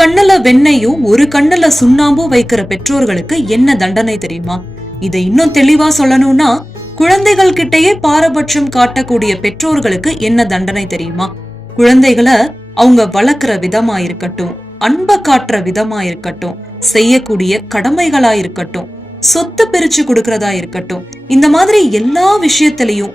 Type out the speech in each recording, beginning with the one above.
கண்ணுல வெண்ணையும் ஒரு கண்ணுல சுண்ணாம்பும் வைக்கிற பெற்றோர்களுக்கு என்ன தண்டனை தெரியுமா? இதை இன்னும் தெளிவா சொல்லணும்னா குழந்தைகள் கிட்டயே பாரபட்சம் காட்டக்கூடிய பெற்றோர்களுக்கு என்ன தண்டனை தெரியுமா? குழந்தைகளை அவங்க வளர்க்குற விதமா இருக்கட்டும் அன்பை காட்டுற விதமா இருக்கட்டும் செய்யக்கூடிய கடமைகளா இருக்கட்டும் சொத்து பிரிச்சு கொடுக்கறதா இருக்கட்டும் இந்த மாதிரி எல்லா விஷயத்திலையும்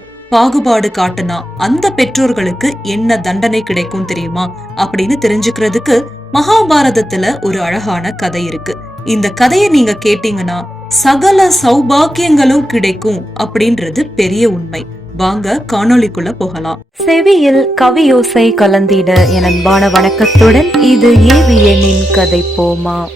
பாகுபாடு காட்டுனா அந்த பெற்றோர்களுக்கு என்ன தண்டனை கிடைக்கும் தெரியுமா? அப்படின்னு தெரிஞ்சுக்கிறதுக்கு மகாபாரதத்துல ஒரு அழகான கதை இருக்கு. இந்த கதையை நீங்க கேட்டீங்கன்னா சகல சௌபாக்கியங்களும் கிடைக்கும் அப்படின்றது பெரிய உண்மை. வாங்க காணொளிக்குள்ள போகலாம். செவியில் கவியோசை கலந்திட என் அன்பான வணக்கத்துடன் இது ஏவியனின் கதை போமா?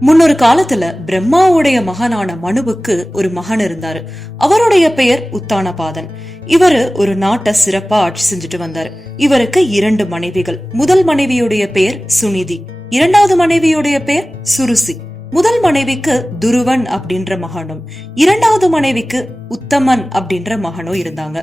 முன்னொரு காலத்துல பிரம்மாவுடைய மகனான மனுவுக்கு ஒரு மகன் இருந்தாரு. அவருடைய பெயர் உத்தானபாதன். இவரு ஒரு நாட்டை சிறப்பா ஆட்சி செஞ்சுட்டு வந்தாரு. இவருக்கு இரண்டு மனைவிகள். முதல் மனைவியுடைய பெயர் சுனிதி. இரண்டாவது மனைவியுடைய பெயர் சுருசி. முதல் மனைவிக்கு துருவன் அப்படின்ற மகனும் இரண்டாவது மனைவிக்கு உத்தமன் அப்படின்ற மகனும் இருந்தாங்க.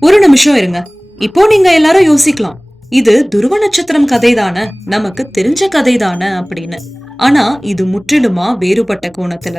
ஒரு நிமிஷம் இருங்க. இப்போ நீங்க எல்லாரும் யோசிக்கலாம். இது துருவ நட்சத்திரம் கதை தானே நமக்கு தெரிஞ்ச கதை தானே அப்படின்னு. ஆனா இது முற்றிலுமா வேறுபட்ட கோணத்துல?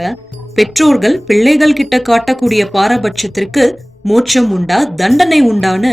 பெற்றோர்கள் பிள்ளைகள் கிட்ட காட்டக்கூடிய பாரபட்சத்திற்கு மோட்சம் உண்டா தண்டனை உண்டான்னு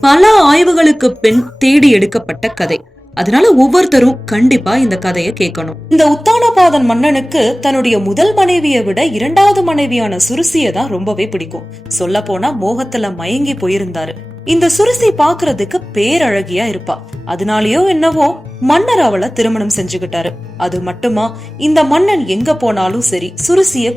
பல ஆய்வுகளுக்கு பின் தேடி எடுக்கப்பட்ட கதை. அதனால ஒவ்வொருத்தரும் கண்டிப்பா இந்த கதையை கேட்கணும். இந்த உத்தானபாதன் மன்னனுக்கு தன்னுடைய முதல் மனைவியை விட இரண்டாவது மனைவியான சுருசியை தான் ரொம்பவே பிடிக்கும். சொல்ல போனா மோகத்துல மயங்கி போயிருந்தாரு. இந்த சுருசி பாக்குறதுக்கு பேரழகியா இருப்பா. அதனாலயோ என்னவோ மன்னர் அவளை திருமணம் செஞ்சுகிட்டாரு அது மட்டுமா இந்த மன்னன் எங்க போனாலும் சரி சுருசிய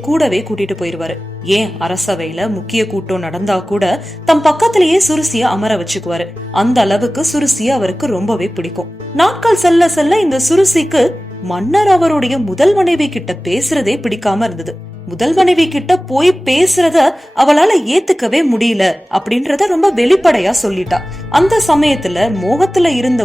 கூடவே கூட்டிட்டு போயிருவாரு. ஏன் அரசவையில முக்கிய கூட்டம் நடந்தா கூட தம் பக்கத்திலேயே சுருசிய அமர வச்சுக்குவாரு. அந்த அளவுக்கு சுருசிய அவருக்கு ரொம்பவே பிடிக்கும். நாட்கள் செல்ல செல்ல இந்த சுருசிக்கு மன்னர் அவருடைய முதல் மனைவி கிட்ட பேசுறதே பிடிக்காம இருந்தது. முதல் மனைவி கிட்ட போய் பேசுறத அவளால ஏத்துக்கவே முடியல அப்படின்றத ரொம்ப வெளிப்படையா சொல்லிட்டா. அந்த சமயத்துல மோகத்துல இருந்த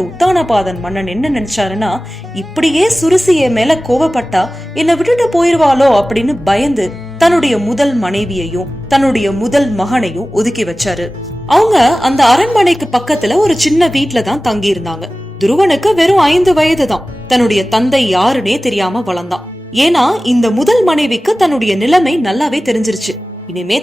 உத்தானபாதன் மன்னன் என்ன நினைச்சாருன்னா இப்படியே சுருசிய மேல கோவப்பட்டா என்னை விட்டுட்டு போயிருவாளோ? அப்படின்னு பயந்து தன்னுடைய முதல் மனைவியையும் தன்னுடைய முதல் மகனையும் ஒதுக்கி வச்சாரு. அவங்க அந்த அரண்மனைக்கு பக்கத்துல ஒரு சின்ன வீட்டுல தான் தங்கி இருந்தாங்க துருவனுக்கு வெறும் ஐந்து வயது தான் தன்னுடைய தந்தை யாருன்னே தெரியாம வளர்ந்தான். ஏன்னா இந்த முதல் மனைவிக்கு தன்னுடைய நிலைமை நல்லாவே தெரிஞ்சிருச்சு. இனிமே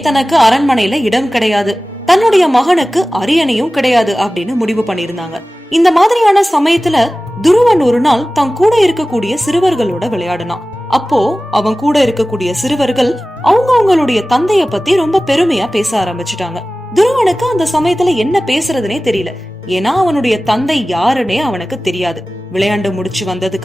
தனக்கு அரண்மனையில இடம் கிடையாது. தன்னுடைய மகனுக்கு அரியணையும் கிடையாது அப்படின்னு முடிவு பண்ணிருந்தாங்க இந்த மாதிரியான சமயத்துல துருவன் ஒரு நாள் தன் கூட இருக்கக்கூடிய சிறுவர்களோட விளையாடினான். அப்போ அவன் கூட இருக்கக்கூடிய சிறுவர்கள் அவங்க அவங்களுடைய தந்தைய பத்தி ரொம்ப பெருமையா பேச ஆரம்பிச்சுட்டாங்க. துருவனுக்கு அந்த சமயத்துல என்ன பேசுறதுனே தெரியல. ஏன்னா அவனுடைய தந்தை யாருன்னே அவனுக்கு தெரியாது. விளையாண்டு முடிச்சு வந்ததுக்கு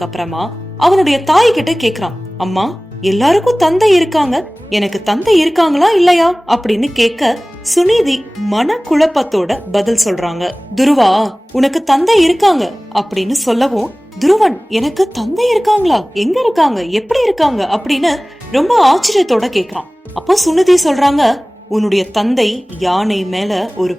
அப்புறமா அவனுடைய தாய் கிட்ட கேக்குறான். அம்மா எல்லாருக்கும் தந்தை இருக்காங்க. எனக்கு தந்தை இருக்காங்களா இல்லையா? அப்படின்னு கேட்க சுனிதி மன குழப்பத்தோட பதில் சொல்றாங்க. துருவா உனக்கு தந்தை இருக்காங்க. அப்படின்னு சொல்லவும் துருவன் எனக்கு தந்தை இருக்காங்களா? எங்க இருக்காங்க? எப்படி இருக்காங்க? அப்படின்னு ரொம்ப ஆச்சரியத்தோட கேக்குறான். அப்போ சுனிதி சொல்றாங்க உன்னுடைய தந்தை யானை மேல ஒரு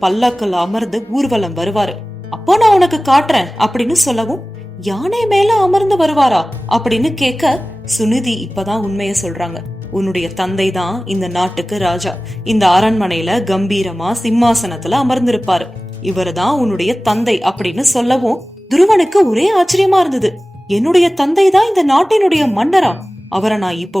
பல்லாக்கல் அமர்ந்து ஊர்வலம் வருவாரு. அப்போ நான் உனக்கு காட்டுறேன் அப்படின்னு சொல்லவும் யானை மேல அமர்ந்து வருவாரா அப்படின்னு கேட்க சுனிதி இப்பதான் உண்மைய சொல்றாங்க. உன்னுடைய தந்தை தான் இந்த நாட்டுக்கு ராஜா. இந்த அரண்மனையில கம்பீரமா சிம்மாசனத்துல அமர்ந்திருப்பாரு. இவர்தான் உன்னுடைய தந்தை அப்படின்னு சொல்லவும் துருவனுக்கு ஒரே ஆச்சரியமா இருந்தது. என்னுடைய தந்தை தான் இந்த நாட்டினுடைய மன்னரா? அவரை நான் இப்போ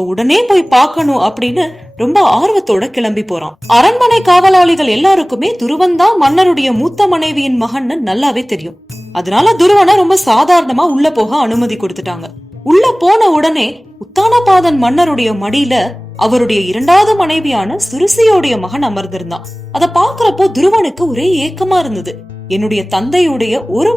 உடனே போய் பார்க்கணும் அப்படின்னு ரொம்ப ஆர்வத்தோட கிளம்பி போறான். அரண்மனை காவலாளிகள் எல்லாருக்குமே துருவன் தான் மன்னருடைய மூத்த மனைவியின் மகன்னு நல்லாவே தெரியும். அதனால துருவனை ரொம்ப சாதாரணமா உள்ள போக அனுமதி கொடுத்துட்டாங்க. உள்ள போன உடனே உத்தானபாதன் மன்னருடைய மடியில அவருடைய இரண்டாவது மனைவியான சுருசியோடைய மகன் அமர்ந்திருந்தான். அத பாக்குறப்போ துருவனுக்கு ஒரே ஏக்கமா இருந்தது. என்னுடைய தந்தையுடைய ஒரு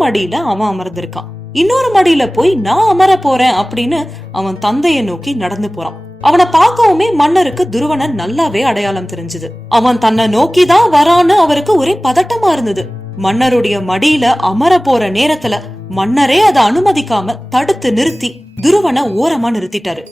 மடியில அவன் அமர்ந்திருக்கான். இன்னொரு மடியில போய் நான் அமர போறேன் அப்படின்னு அவன் தந்தைய நோக்கி நடந்து போறான். அவனை பார்க்கவுமே மன்னருக்கு துருவனன் நல்லாவே அடையாளம் தெரிஞ்சது. அவன் தன்னை நோக்கி தான் வரான்னு அவருக்கு ஒரே பதட்டமா இருந்தது. மன்னருடைய மடியில அமர போற நேரத்துல மன்னரே அதை அனுமதிக்காம தடுத்து நிறுத்தி துருவனை ஓரமா நிறுத்திட்டாரு.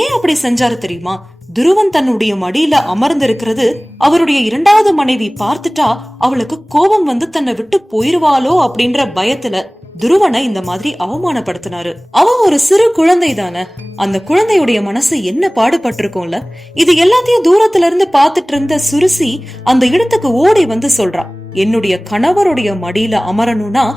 ஏன் அப்படி செஞ்சாரு தெரியுமா? துருவன் தன்னுடைய மடியில அமர்ந்திருக்கிறது அவருடைய இரண்டாவது மனைவி பார்த்துட்டா அவளுக்கு கோபம் வந்து தன்னை விட்டு போயிருவாளோ அப்படின்ற பயத்துல துருவனை இந்த மாதிரி அவமானப்படுத்தினாரு. அவன் ஒரு சிறு குழந்தை தானே. அந்த குழந்தையுடைய மனசு என்ன பாடுபட்டிருக்கும்ல? இது எல்லாத்தையும் தூரத்துல இருந்து பாத்துட்டு இருந்த சுருசி அந்த இடத்துக்கு ஓடி வந்து சொல்றான் என்னுடைய கணவருடைய மடியில அமரணும்னா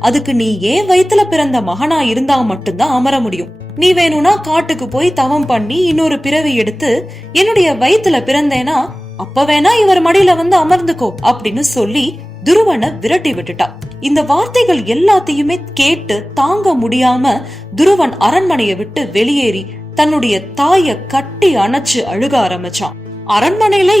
அதுக்கு நீ ஏன் வயித்துல பிறந்த மகனா இருந்தா மட்டும்தான் அமர முடியும். நீ வேணும்னா காட்டுக்கு போய் தவம் பண்ணி இன்னொரு பிறவி எடுத்து என்னுடைய வயித்துல பிறந்தேனா அப்ப வேணா இவர் மடியில வந்து அமர்ந்துக்கோ அப்படின்னு சொல்லி துருவனை விரட்டி விட்டுட்டான். இந்த வார்த்தைகள் எல்லாத்தையுமே கேட்டு தாங்க முடியாம துருவன் அரண்மனையை விட்டு வெளியேறி தன்னுடைய தாய கட்டி அணைச்சு அழுக ஆரம்பிச்சான். அரண்மனையில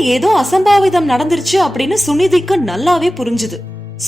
ஏதோ அசம்பாவிதம் நடந்துருச்சு அப்படின்னு சுனிதிக்கு நல்லாவே புரிஞ்சுது.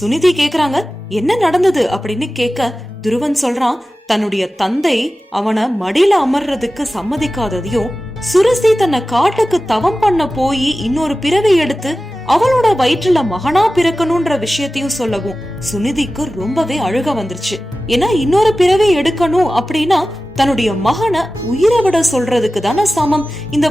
சுனிதி கேக்குறாங்க என்ன நடந்தது? அப்படின்னு கேட்க துருவன் சொல்றான் தன்னுடைய தந்தை அவன மடியில அமர்றதுக்கு சம்மதிக்காததையும் சுரசி தன்னை காட்டுக்கு தவம் பண்ண போய் இன்னொரு பிறவி எடுத்து அவளோட வயிற்றுல மகனா பிறக்கணும்ன்ற விஷயத்தையும் சொல்லவும் சுனிதிக்கு ரொம்பவே அழுக வந்துருச்சு. ஏன்னா இன்னொரு பிறவி எடுக்கணும் அப்படின்னா தன்னுடைய மகனை உயிரை விட சொல்றதுக்கு தானே சமம். இந்த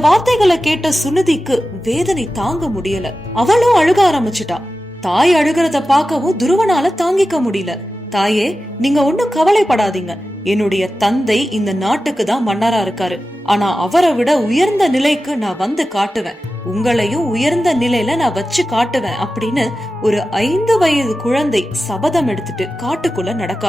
வார்த்தைகளை கேட்ட சுனிதிக்கு வேதனை தாங்க முடியல. அவளும் அழுக ஆரம்பிச்சிட்டா. தாய் அழுகிறத பார்க்கவும் துருவனால தாங்கிக்க முடியல. தாயே நீங்க ஒண்ணும் கவலைப்படாதீங்க. என்னுடைய தந்தை இந்த நாட்டுக்கு தான் மன்னரா இருக்காரு. ஆனா அவரை விட உயர்ந்த நிலைக்கு நான் வந்து காட்டுவேன். உங்களையும் உயர்ந்த நிலையில நான் வச்சு காட்டுவேன் அப்படின்னு ஒரு ஐந்து வயது குழந்தை சபதம் எடுத்துட்டு காட்டுக்குள்ள நடக்க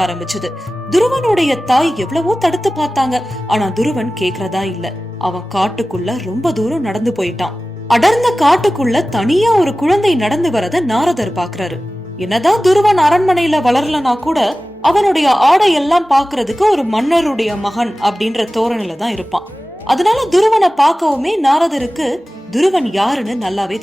ஆரம்பிச்சது. துருவனுடைய தாய் எவ்வளவோ தடுத்து பார்த்தாங்க. ஆனா துருவன் கேக்குறதா இல்ல. அவன் காட்டுக்குள்ள ரொம்ப தூரம் நடந்து போயிட்டான். அடர்ந்த காட்டுக்குள்ள தனியா ஒரு குழந்தை நடந்து வரத நாரதர் பாக்குறாரு. என்னதான் துருவன் அரண்மனையில வளரலனா கூட அவனுடைய ஆடை எல்லாம் பாக்குறதுக்கு ஒரு மன்னருடைய மகன் அப்படின்ற தோரணையில தான் இருப்பான். அதனால துருவனை பார்க்கவுமே நாரதருக்கு துருவன் யாருன்னு நல்லாவே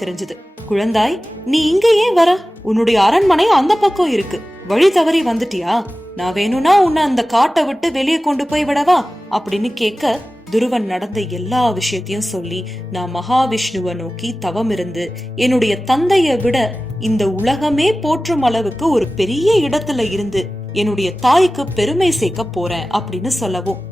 தெரிஞ்சது. குழந்தாய் நீ இங்க ஏன் வர? உன்னுடைய அரண்மனை அந்த பக்கம் இருக்கு. வழி தவறி வந்துட்டியா? நான் வேணும்னா உன்னை அந்த காட்டை விட்டு வெளியே கொண்டு போய் விடவா? அப்படின்னு கேட்க துருவன் நடந்த எல்லா விஷயத்தையும் சொல்லி நான் மகாவிஷ்ணுவை நோக்கி தவம் இருந்து என்னுடைய தந்தைய விட இந்த உலகமே போற்றும் அளவுக்கு ஒரு பெரிய இடத்துல இருந்து என்னுடைய தாய்க்கு பெருமை சேர்க்க போறேன் அப்படின்னு சொல்லவும்.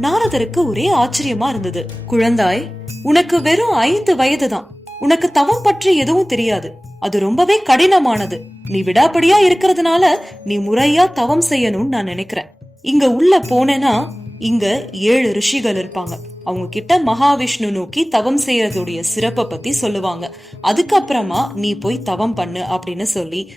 நாரதருக்கு ஒரே ஆச்சரியமா இருந்தது. குழந்தாய் உனக்கு வெறும் ஐந்து வயதுதான். உனக்கு தவம் பற்றி எதுவும் தெரியாது. அது ரொம்பவே கடினமானது. நீ விடாப்படியா இருக்கிறதுனால நீ முறையா தவம் செய்யணும்னு நான் நினைக்கிறேன். இங்க உள்ள போனேன்னா இங்க ஏழு ரிஷிகள் இருப்பாங்க. அவங்க கிட்ட மகாவிஷ்ணு நோக்கி தவம் செய்யறதுடைய சிறப்பை பத்தி சொல்லுவாங்க. அதுக்கப்புறமா நீ போய் தவம் பண்ணு அப்படின்னு சொல்லி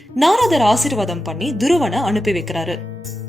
நாரதர் ஆசிர்வாதம் பண்ணி துருவனை அனுப்பி வைக்கிறாரு.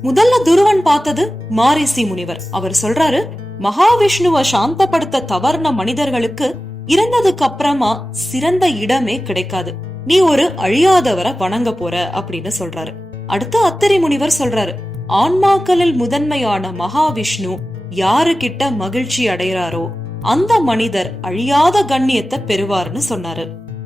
முதல்ல துருவன் பார்த்தது மாரிசி முனிவர். அவர் சொல்றாரு மகாவிஷ்ணுவ சாந்தப்படுத்த தவறுன மனிதர்களுக்கு இறந்ததுக்கு அப்புறமா சிறந்த இடமே கிடைக்காது. நீ ஒரு அழியாதவரை வணங்க போற அப்படின்னு சொல்றாரு. அடுத்து அத்தரி முனிவர் சொல்றாரு ஆன்மாக்களில் முதன்மையான மகாவிஷ்ணு யாருகிட்ட மகிழ்ச்சி அடைகிறாரோ அந்த மனிதர் அழியாத கண்ணியத்தை பெறுவார்னு சொன்னாரு.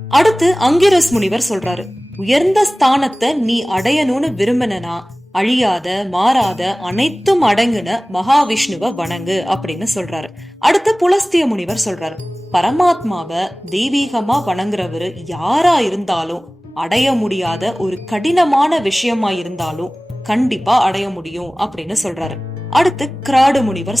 அடுத்து அங்கிரஸ் முனிவர் சொல்றாரு உயர்ந்த ஸ்தானத்தை நீ அடையணும்னு விரும்பினா அழியாத மாறாத அனைத்தும் அடங்குன மகாவிஷ்ணுவை வணங்கு அப்படின்னு சொல்றாரு. அடுத்து புலஸ்திய முனிவர் சொல்றாரு பரமாத்மாவை தெய்வீகமா வணங்குறவரு யாரா இருந்தாலும் அடைய முடியாத ஒரு கடினமான விஷயமா இருந்தாலும் கண்டிப்பா அடைய முடியும் அப்படின்னு சொல்றாரு. அடுத்து கிராடு முனிவர்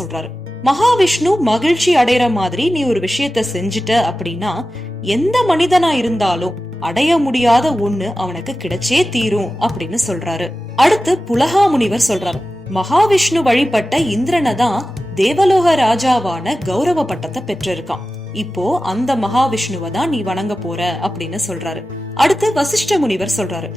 சொல்றாரு. மகாவிஷ்ணு மகிழ்ச்சி அடையிற மாதிரி நீ ஒரு விஷயத்த செஞ்சுட்ட அப்படின்னா எந்த மனிதனா இருந்தாலும் அடைய முடியாத ஒண்ணு அவனுக்கு கிடைச்சே தீரும் அப்படின்னு சொல்றாரு. அடுத்து புலகா முனிவர் சொல்றாரு. மகாவிஷ்ணு வழிபட்ட இந்திரனை தான் தேவலோக ராஜாவான கௌரவ பட்டத்தை பெற்றிருக்கான். இப்போ அந்த மகாவிஷ்ணுவை தான் நீ வணங்க போற அப்படின்னு சொல்றாரு. அடுத்து வசிஷ்ட முனிவர் சொல்றாரு.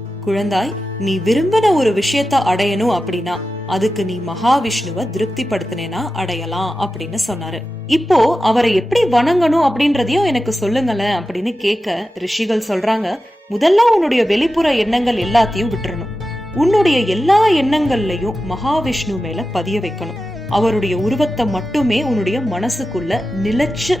குழந்தாய் நீ விரும்பின ஒரு விஷயத்த அடையணும் அப்படின்னா அதுக்கு நீ மகாவிஷ்ணுவ திருப்திப்படுத்தினா அடையலாம் அப்படின்னு சொன்னாரு. இப்போ அவரை எப்படி வணங்கணும் அப்படின்றதையும் எனக்கு சொல்லுங்களேன் அப்படின்னு கேட்க ரிஷிகள் சொல்றாங்க முதல்ல உன்னுடைய வெளிப்புற எண்ணங்கள் எல்லாத்தையும் விட்டுறணும். உன்னுடைய எல்லா எண்ணங்கள்லயும் மகாவிஷ்ணு மேல பதிய வைக்கணும். அவருடைய உருவத்தை மட்டுமே உன்னுடைய மனசுக்குள்ள நிலைச்சு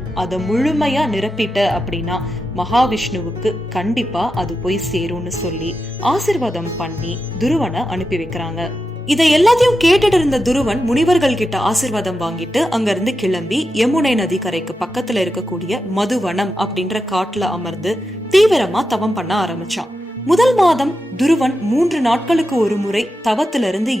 அதை முழுமையா நிரப்பிட்ட அப்படின்னா மகாவிஷ்ணுவுக்கு கண்டிப்பா அது போய் சேரும்னு சொல்லி ஆசிர்வாதம் பண்ணி துருவனை அனுப்பி வைக்கிறாங்க. இதை எல்லாத்தையும் கேட்டுட்டு இருந்த துருவன் முனிவர்கள் கிட்ட ஆசிர்வாதம் வாங்கிட்டு அங்கிருந்து கிளம்பி யமுனை நதி கரைக்கு பக்கத்துல இருக்கக்கூடிய மதுவனம் அப்படின்ற காட்டுல அமர்ந்து தீவிரமா தவம் பண்ண ஆரம்பிச்சான். முதல் மாதம் துருவன் மூன்று நாட்களுக்கு ஒரு முறை தவத்திலிருந்து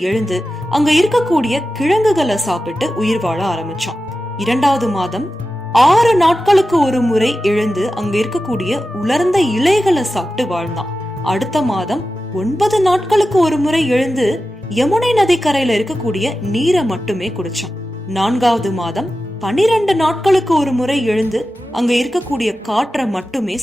எழுந்து அங்க இருக்கக்கூடிய கிழங்குகளை சாப்பிட்டு உயிர் வாழ ஆரம்பிச்சான். இரண்டாவது மாதம் ஆறு நாட்களுக்கு ஒரு முறை எழுந்து அங்க இருக்கக்கூடிய உலர்ந்த இலைகளை சாப்பிட்டு வாழ்ந்தான். அடுத்த மாதம் ஒன்பது நாட்களுக்கு ஒரு முறை எழுந்து யமுனை நதிக்கரையில இருக்கக்கூடிய நீரை மட்டுமே குடிச்சான். நான்காவது மாதம் பனிரெண்டு நாட்களுக்கு ஒரு முறை எழுந்து அங்க இருக்கக்கூடிய காற்றை மட்டுமே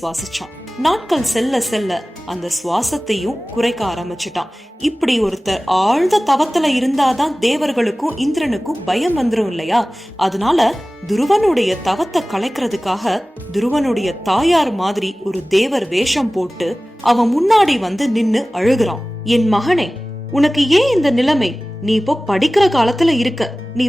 சுவாசிச்சான். நாட்கள் செல்ல செல்ல அந்த சுவாசத்தையும் குறைக்க ஆரம்பிச்சிட்டான். இப்படி ஒருத்தர் ஆழ்ந்த தவத்துல இருந்தாதான் தேவர்களுக்கும் இந்திரனுக்கும் பயம் வந்துரும் இல்லையா? அதனால துருவனுடைய தவத்தை கலைக்கிறதுக்காக துருவனுடைய தாயார் மாதிரி ஒரு தேவர் வேஷம் போட்டு அவன் முன்னாடி வந்து நின்னு அழுகுறான். என் மகனே உனக்கு ஏன் இந்த நிலைமை? நீ இப்போ படிக்கிற காலத்துல இருக்க. நீ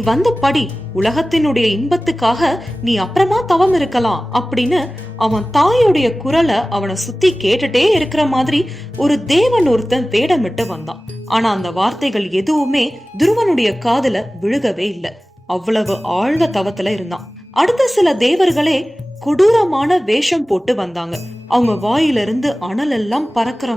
வந்து படி. உலகத்தினுடைய இன்பத்துக்காக நீ அப்புறமா தவம் இருக்கலாம் அப்படின்னு அவன் தாயுடைய குரலை அவனை சுத்தி கேட்டுட்டே இருக்கிற மாதிரி ஒரு தேவன் ஒருத்தன் வேடமிட்டு வந்தான். ஆனா அந்த வார்த்தைகள் எதுவுமே துருவனுடைய காதுல விழுகவே இல்லை. அவ்வளவு ஆழ்ந்த தவத்துல இருந்தான். அடுத்த சில தேவர்களே கொடூரமான வேஷம் போட்டு வந்தாங்க. அவங்க வாயிலிருந்து அனல் எல்லாம் பறக்கிற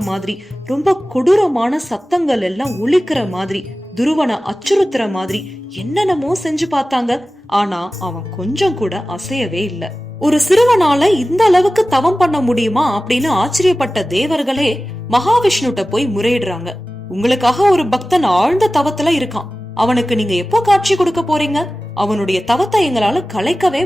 மாதிரி ரொம்ப கொடூரமான சத்தங்கள் எல்லாம் ஒழிக்கிற மாதிரி துருவனை அச்சுறுத்துற மாதிரி என்னென்னமோ செஞ்சு பார்த்தாங்க. ஆனா அவன் கொஞ்சம் கூட அசையவே இல்ல. ஒரு சிறுவனால இந்த அளவுக்கு தவம் பண்ண முடியுமா அப்படின்னு ஆச்சரியப்பட்ட தேவர்களே மகாவிஷ்ணுட்ட போய் முறையிடுறாங்க. உங்களுக்காக ஒரு பக்தன் ஆழ்ந்த தவத்துல இருக்கான். அவனுக்கு நீங்க எப்போ காட்சி கொடுக்க போறீங்க? அவனுடைய தவத்தை எங்களால கலைக்கவே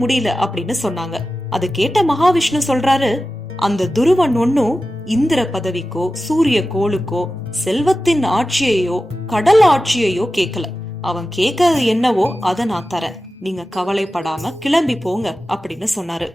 முடியல அப்படின்னு சொன்னாங்க. அது கேட்ட மகாவிஷ்ணு சொல்றாரு அந்த துருவன் ஒன்னும் இந்திர பதவிக்கோ சூரிய கோளுக்கோ செல்வத்தின் ஆட்சியையோ கடல் ஆட்சியையோ கேட்கல. அவன் கேட்கறது என்னவோ அதை நான் தரேன். நீங்க கவலைப்படாம கிளம்பி போங்க அப்படின்னு சொன்னாரு.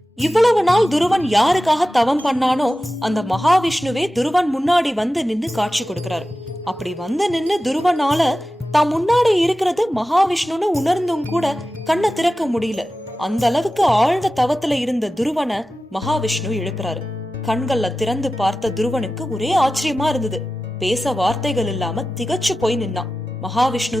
இவ்வளவு நாள் துருவன் யாருக்காக தவம் பண்ணானோ அந்த மகாவிஷ்ணுவே துருவன் முன்னாடி வந்து நின்னு காட்சி கொடுக்கறாரு. அப்படி வந்து நின்னு துருவனால தான் முன்னாடி இருக்கிறது மகாவிஷ்ணுன்னு உணர்ந்தும் கூட கண்ணை திறக்க முடியல. அந்த அளவுக்கு ஆழ்ந்த தவத்துல இருந்த துருவனை மகாவிஷ்ணு எழுப்புறாரு. கண்கள்ல திறந்து பார்த்த துருவனுக்கு ஒரே ஆச்சரியமா இருந்தது. பேச வார்த்தைகள் இல்லாம திகச்சு போய் நின்னான். மகாவிஷ்ணு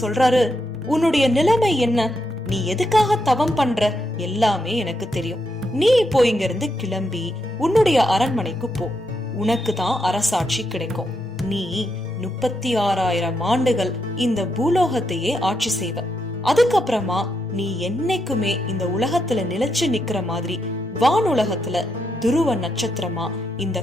சொல்றாரு உன்னுடைய நிலைமை என்ன? நீ எதுக்காக தவம் பண்ற? எல்லாமே எனக்கு தெரியும். நீ இப்போ இங்க இருந்து கிளம்பி உன்னுடைய அரண்மனைக்கு போ. உனக்கு தான் அரசாட்சி கிடைக்கும். நீ முப்பத்தி ஆறாயிரம் ஆண்டுகள் இந்த பூலோகத்தையே ஆட்சி செய்வ. அதுக்கப்புறமா நீ என்னைக்குமே இந்த உலகத்துல நிலைச்சு நிக்கிற மாதிரி வானுலகத்துல துருவ நட்சத்திரமா? இந்த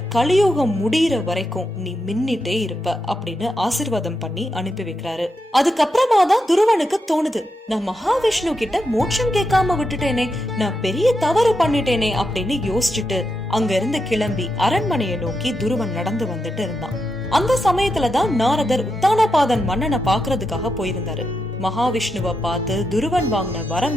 கலியுகம் முடியிற வரைக்கும் நீ மின்னிட்டே இருப்ப அப்படின்னு ஆசிர்வாதம் பண்ணி அனுப்பி வைக்கிறாரு. அதுக்கப்புறமா தான் துருவனுக்கு தோணுது. நான் மகாவிஷ்ணு கிட்ட மோட்சம் கேட்காம விட்டுட்டேனே நான் பெரிய தவறு பண்ணிட்டேனே அப்படின்னு யோசிச்சுட்டு அங்க இருந்து கிளம்பி அரண்மனையை நோக்கி துருவன் நடந்து வந்துட்டு இருந்தான். அந்த சமயத்துலதான் நாரதர் உத்தானபாதன் மன்னனை பாக்குறதுக்காக போயிருந்தாரு. மகாவிஷ்ணுவ பார்த்து துருவன் வாங்கின வரம்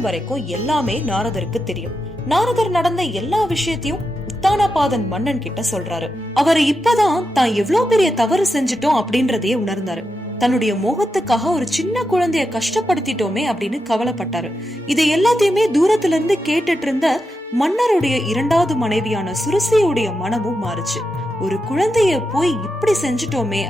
வரைக்கும் எல்லாமே நாரதருக்கு தெரியும். நாரதர் நடந்த எல்லா விஷயத்தையும் தானாபாதன் மன்னன் கிட்ட சொல்றாரு. அவர் இப்பதான் தான் எவ்வளவு பெரிய தவறு செஞ்சிட்டோம் அப்படின்றதையே உணர்ந்தாரு. தன்னுடைய மோகத்துக்காக ஒரு சின்ன குழந்தைய கஷ்டப்படுத்திட்டோமே அப்படின்னு கவலைப்பட்டாரு. இதை எல்லாத்தையுமே தூரத்துல இருந்து கேட்டுட்டு இருந்த மன்னருடைய இரண்டாவது மனைவியான சுருசியுடைய மனமும் மாறுச்சு. ஒரு குழந்தைய போய் இப்படி செஞ்சுட்டோமே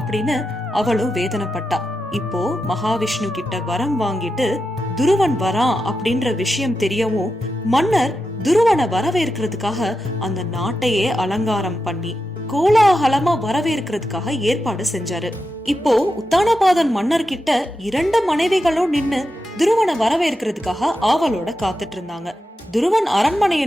அப்படின்னு அவளும் வேதனைப்பட்டா. இப்போ மகாவிஷ்ணு கிட்ட வரம் வாங்கிட்டு துருவன் வரான் அப்படின்ற விஷயம் தெரியவும் மன்னர் துருவனை வரவேற்கிறதுக்காக அந்த நாட்டையே அலங்காரம் பண்ணி கோலாகலமா வரவேற்கிறதுக்காக ஏற்பாடு செஞ்சாரு. இப்போ உத்தானபாதன் மன்னர் கிட்ட இரண்டு மனைவிகளும் நின்னு துருவனை வரவேற்கிறதுக்காக ஆவலோட காத்துட்டு இருந்தாங்க துருவன் அரண்மனையை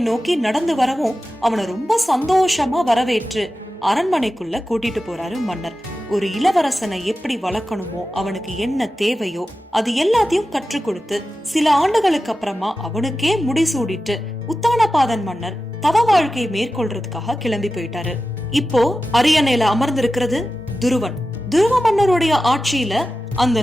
நோக்கி நடந்து வரவும் அவனை ரொம்ப சந்தோஷமா வரவேற்று அரண்மனைக்குள்ள கூட்டிட்டு போறாரு மன்னர். ஒரு இளவரசனை எப்படி வளர்க்கணுமோ அவனுக்கு என்ன தேவையோ அது எல்லாத்தையும் கற்றுக் கொடுத்து சில ஆண்டுகளுக்கு அப்புறமா அவனுக்கே முடிசூடிட்டு உத்தானபாதன் மன்னர் தவ வாழ்க்கையை மேற்கொள்றதுக்காக கிளம்பி போயிட்டாரு. இப்போ அரியணையில அமர்ந்திருக்கிறது துருவன். துருவ மன்னருடைய ஆட்சியில அந்த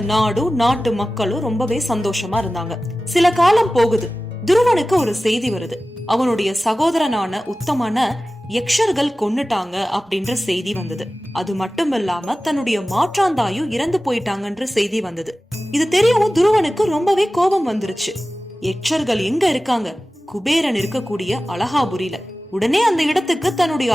நாடும் நாட்டு மக்களும் ரொம்பவே சந்தோஷமா இருந்தாங்க. சில காலம் போகுது துருவனுக்கு ஒரு செய்தி வருது. அவனுடைய சகோதரனான உத்தமான யக்ஷர்கள் கொன்னுட்டாங்க அப்படின்ற செய்தி வந்தது. அது மட்டுமில்லாம தன்னுடைய மாற்றாந்தாயும் இறந்து போயிட்டாங்கன்ற செய்தி வந்தது. இது தெரியவும் துருவனுக்கு ரொம்பவே கோபம் வந்துருச்சு. யக்ஷர்கள் எங்க இருக்காங்க? குபேரன் இருக்கக்கூடிய அலகாபுரியில. உடனே அந்த இடத்துக்கு தன்னுடைய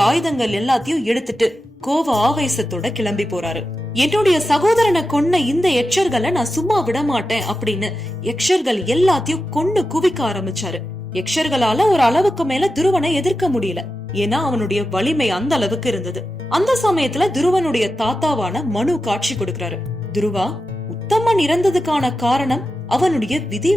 ஆயுதங்கள் எல்லாத்தையும் எடுத்துட்டு கோவ ஆவேசத்தோட கிளம்பி போறாரு. என்னுடைய சகோதரனை கொன்ன இந்த எச்சர்களை நான் சும்மா விட மாட்டேன் அப்படின்னு எக்ஷர்கள் எல்லாத்தையும் கொண்டு குவிக்க ஆரம்பிச்சாரு. எக்ஷர்களால ஒரு அளவுக்கு மேல துருவனை எதிர்க்க முடியல. ஏன்னா அவனுடைய வலிமை அந்த அளவுக்கு இருந்தது. அந்த சமயத்துல துருவனுடைய தாத்தாவான மனு காட்சி கொடுக்கிறாரு. துருவா உத்தமன் இறந்ததுக்கான காரணம் அவனுடைய விதி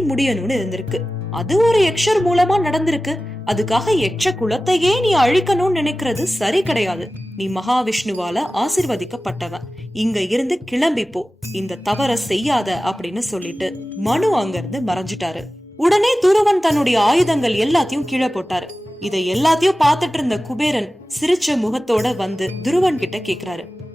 முடியணும்னு இருந்திருக்கு. அது ஒரு எக்ஷர் மூலமா நடந்திருக்கு. அதுக்காக எக்ஷ குலத்தையே நீ அழிக்கணும்னு நினைக்கிறது சரி கிடையாது. நீ மகாவிஷ்ணுவால ஆசிர்வதிக்கப்பட்டவன். இங்க இருந்து கிளம்பிப்போ இந்த தவற செய்யாத அப்படின்னு சொல்லிட்டு மனு அங்க இருந்து மறைஞ்சிட்டாரு. உடனே துருவன் தன்னுடைய ஆயுதங்கள் எல்லாத்தையும் கீழே போட்டாரு. இதை எல்லாத்தையும் பார்த்துட்டு இருந்த குபேரன் சிரிச்ச முகத்தோட வந்து துருவன் கிட்ட கேக்குறாரு.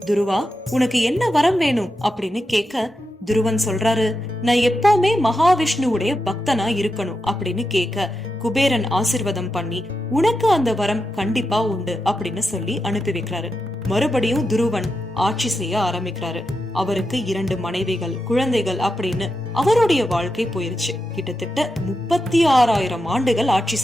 துருவா உனக்கு என்ன வரம் வேணும்? அப்படின்னு கேட்க துருவன் சொல்றாரு நான் எப்பவுமே மகாவிஷ்ணுவுடைய பக்தனா இருக்கணும் அப்படின்னு கேட்க குபேரன் ஆசிர்வாதம் பண்ணி உனக்கு அந்த வரம் கண்டிப்பா உண்டு அப்படின்னு சொல்லி அனுப்பி வைக்கிறாரு. மறுபடியும் துருவன் ஆட்சி செய்ய ஆரம்பிக்கிறாரு. அவருக்கு இரண்டு மனைவிகள் குழந்தைகள் அப்படின்னு அவருடைய வாழ்க்கை போயிருச்சு. கிட்டத்தட்ட முப்பத்தி ஆறாயிரம் ஆண்டுகள் ஆட்சி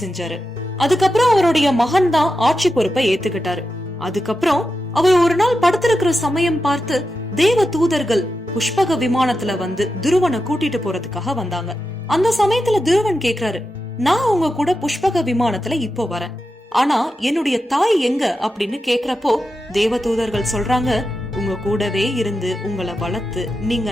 செஞ்சாரு. அதுக்கப்புறம் அவருடைய மகன் தான் ஆட்சி பொறுப்பை ஏத்துக்கிட்டாரு. அதுக்கப்புறம் அவர் ஒரு நாள் படுத்திருக்கிற சமயம் பார்த்து தேவ தூதர்கள் புஷ்பக விமானத்துல வந்து துருவனை கூட்டிட்டு போறதுக்காக வந்தாங்க. அந்த சமயத்துல துருவன் கேக்குறாரு நான் உங்க கூட புஷ்பக விமானத்துல இப்போ வரேன். ஆனா என்னுடைய தாய் எங்க? அப்படின்னு கேக்குறப்போ தேவ தூதர்கள் சொல்றாங்க உங்க கூடவே இருந்து உங்களை வளர்த்து நீங்க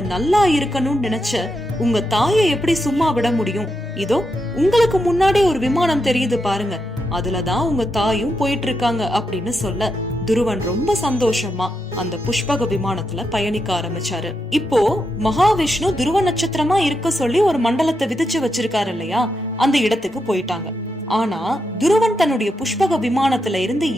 நல்லா இருக்கணும்னு நினைச்ச உங்க தாயை எப்படி சும்மா விட முடியும்? இதோ உங்களுக்கு முன்னாடி ஒரு விமானம் தெரியுது பாருங்க. அதுலதான் உங்க தாயும் போயிட்டு இருக்காங்க அப்படின்னு சொல்ல துருவன் ரொம்ப சந்தோஷமா அந்த புஷ்பக விமானத்துல பயணிக்க ஆரம்பிச்சாரு. இப்போ மகாவிஷ்ணு துருவ நட்சத்திரமா இருக்க சொல்லி ஒரு மண்டலத்தை விதிச்சு வச்சிருக்காரு இல்லையா? அந்த இடத்துக்கு போயிட்டாங்க. ஆனா துருவன் தன்னுடைய புஷ்பக விமானத்துல இருந்து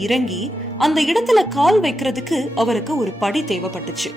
இறங்கி அந்த இடத்துல கால் வைக்கிறதுக்கு அவருக்கு ஒரு படி தேவைப்பட்டுச்சு.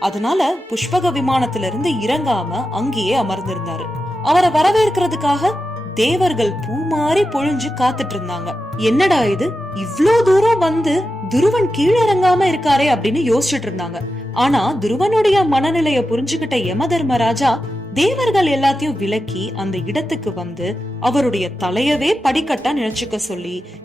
அதனால புஷ்பக விமானத்துல இருந்து இறங்காம அங்கேயே அமர்ந்திருந்தாரு. அவரை வரவேற்கிறதுக்காக தேவர்கள் பூ மாறி பொழிஞ்சு காத்துட்டு இருந்தாங்க என்னடா இது? இவ்ளோ தூரம் வந்து துருவன் கீழிறங்காம இருக்காரே அப்படின்னு யோசிச்சுட்டு இருந்தாங்க ஆனா துருவனுடைய மனநிலைய புரிஞ்சுகிட்ட யம தர்மராஜா தேவர்கள் எல்லாத்தையும் விலக்கி அந்த இடத்துக்கு வந்து அவருடைய தலையவே படிக்கட்டா நினைச்சுக்க சொல்லி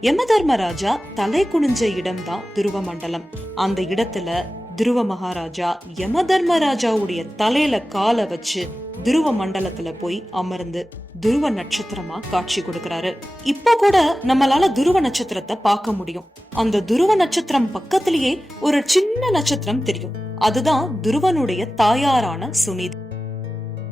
யம தர்மராஜா தலை குனிஞ்ச இடம்தான் துருவ மண்டலம் அந்த இடத்துல துருவ மகாராஜா யம தர்மராஜாவுடைய தலையில காலை வச்சு துருவ மண்டலத்துல போய் அமர்ந்து துருவ நட்சத்திரமா காட்சி கொடுக்கறாரு. இப்ப கூட நம்மளால துருவ நட்சத்திரத்தை பார்க்க முடியும். அந்த துருவ நட்சத்திரம் பக்கத்திலேயே ஒரு சின்ன நட்சத்திரம் தெரியும். அதுதான் துருவனுடைய தாயாரான சுனிதி.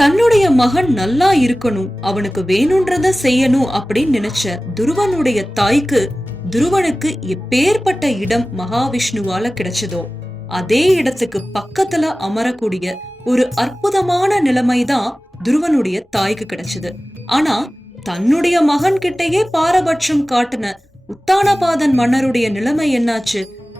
தன்னுடைய மகன் நல்லா இருக்கணும் அவனுக்கு வேணும்ன்றத செய்யணும் அப்படின்னு நினைச்ச துருவனுடைய தாய்க்கு துருவனுக்கு எப்பேற்பட்ட இடம் மகாவிஷ்ணுவால கிடைச்சதோ அதே இடத்துக்கு பக்கத்துல அமரக்கூடிய ஒரு அற்புதமான நிலைமைதான் துருவனுடைய தாய்க்கு கிடைச்சது. ஆனா தன்னுடைய மகன் கிட்டயே பாரபட்சம் காட்டின உத்தானபாதன் மன்னருடைய நிலைமை என்னாச்சு?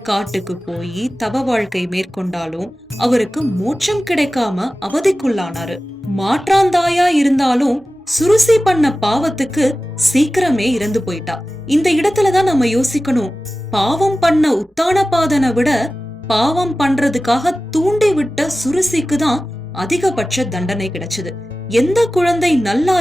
காட்டுக்கு போய் தவ வாழ்க்கை மேற்கொண்டாலும் அவருக்கு மோட்சம் கிடைக்காம அவதிக்குள்ளானாரு. மாற்றாந்தாயா இருந்தாலும் சுருசி பண்ண பாவத்துக்கு சீக்கிரமே இறந்து போயிட்டா. இந்த இடத்துலதான் நம்ம யோசிக்கணும். பாவம் பண்ண உத்தான பாதனை விட பாவம் பண்றதுக்காக தூண்டி விட்ட சுருசிக்கு தான் அதிகபட்ச தண்டனை கிடைச்சது. எந்த குழந்தை நல்லா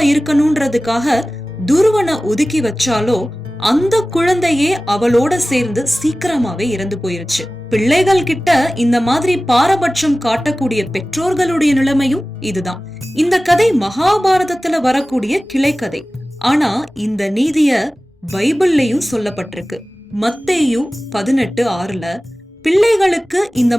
இருக்கணும்ன்றதுக்காக துருவனை ஒதுக்கி வச்சாலோ அந்த குழந்தையே அவளோட சேர்ந்து சீக்கிரமாவே இறந்து போயிருச்சு. பிள்ளைகள் கிட்ட இந்த மாதிரி பாரபட்சம் காட்டக்கூடிய பெற்றோர்களுடைய நிலைமையும் இதுதான். இந்த கதை மகாபாரதத்துல வரக்கூடிய கிளைக்கதை ஆனா இந்த நீதிய பைபிள்லயும் சொல்லப்பட்டிருக்கு. மத்தேயு பதினெட்டு ஆறுல பிள்ளைகளுக்கு இந்த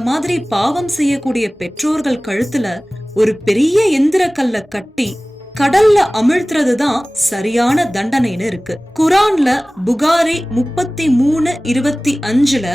மாதிரி பாவம் செய்யக்கூடிய பெற்றோர்கள் கழுத்துல ஒரு பெரிய எந்திர கல்ல கட்டி கடல்ல அமிழ்த்துறது தான் சரியான தண்டனைன்னு இருக்கு. குரான்ல புகாரி முப்பத்தி மூணு இருபத்தி அஞ்சுல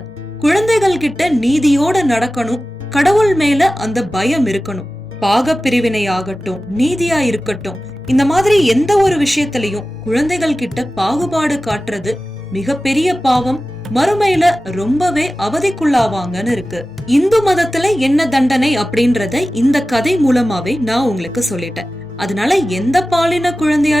குழந்தைகள் கிட்ட நீதியோட நடக்கணும் கடவுள் மேல அந்த பயம் இருக்கணும். பாக பிரிவினை ஆகட்டும் நீதியா இருக்கட்டும் இந்த மாதிரி எந்த ஒரு விஷயத்திலையும் குழந்தைகள் கிட்ட பாகுபாடு காட்டுறது மிகப்பெரிய பாவம். மறுமையில ரொம்பவே அவதிக்குள்ளாவாங்கன்னு இருக்கு. இந்து மதத்துல என்ன தண்டனை அப்படின்றத இந்த கதை மூலமாவே நான் உங்களுக்கு சொல்லிட்டேன். அதனால எந்த பாலின குழந்தையா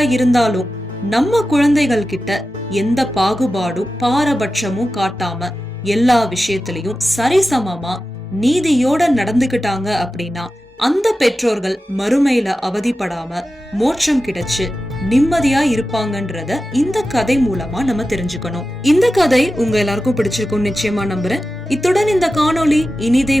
இருந்தாலும் நம்ம குழந்தைகள் கிட்ட எந்த பாகுபாடும் பாரபட்சமும் காட்டாம எல்லா விஷயத்திலையும் சரிசமமா நீதியோட நடந்துகிட்டாங்க அப்படின்னா அந்த பெற்றோர்கள் மறுமையில அவதிப்படாம மோட்சம் கிடைச்சு நிம்மதியா இருப்பாங்கன்றத இந்த கதை மூலமா நம்ம தெரிஞ்சுக்கணும். இந்த கதை உங்க எல்லாருக்கும் பிடிச்சிருக்கும் நிச்சயமா நம்புறேன். இத்துடன் இந்த காணொளி இனிதே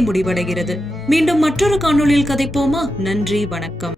முடிவடைகிறது. மீண்டும் மற்றொரு காணொளியில் கதைப்போமா? நன்றி வணக்கம்.